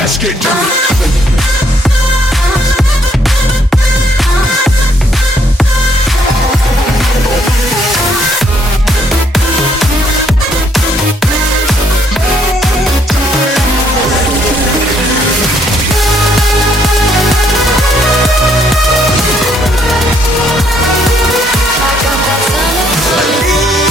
Let's get dirty.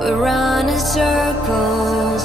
We're running circles.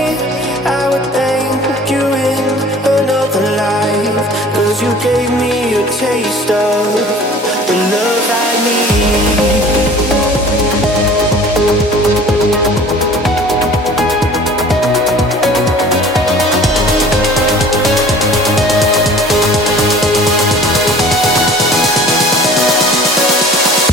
taste of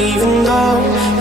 even though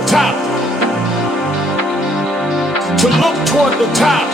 the top. To look toward the top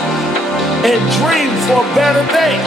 and dream for a better day.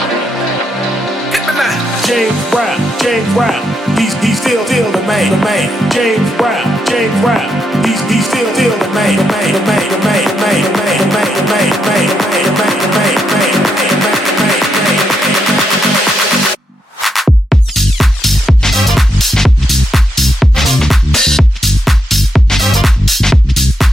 James Brown, James Brown, he's, he's still still the man, the man. James Brown, James Brown, he's, he's still still the man, the man, the man, the man, the man, the man, the man, the man, the man, the man, the man, the man, the man.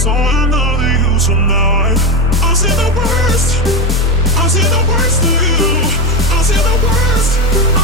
Saw another you. So now I, I see the worst. I see the worst of you. I see the worst.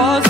Together